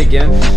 again.